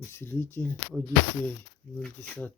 Усилитель Одіссей 010.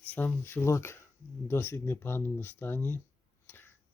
Сам філок в досить непоганому стані.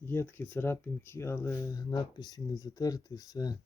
Є такі царапинки, але надписи не затерті, все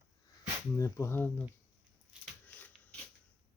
непогано.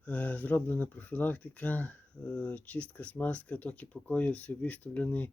Е, Зроблена профілактика, е, чистка, смазка, токи покою, все виставлений.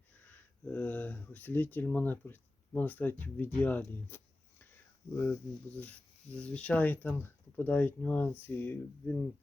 Е, Усилитель, можна, можна сказати, в ідеалі. Зазвичай там попадають нюанси. Він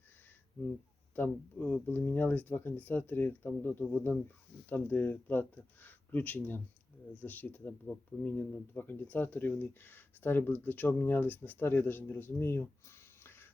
там е, були мінялись два конденсатори, там, до- в одному, там де плата включення е, защити, там було поміняно два конденсатори, вони старі були, для чого мінялись на старі, я навіть не розумію.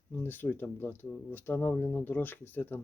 Ну, не суть там була. То встановлено дорожки, все там,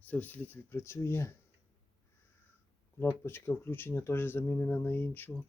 все усилитель працює. Кнопочка включення теж замінена на іншу,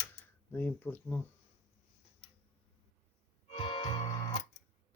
на імпортну.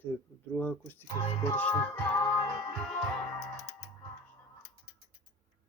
Так, друга акустика, перша.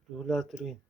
Регуляторі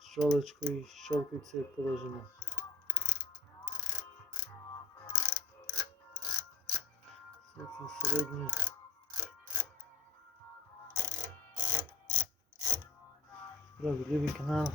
щолочкою, щелкається як положено. Це середній. Правий лівий канал.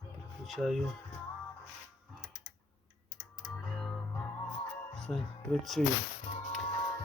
Переключаю. Все, працює.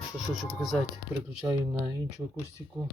Що хочу показати, переключаю на іншу акустику.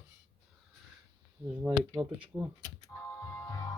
Нажимаю кнопочку.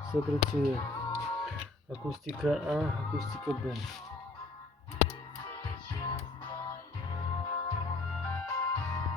Все працює. Акустика А, акустика Б.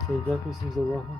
Все, дякую всім за увагу.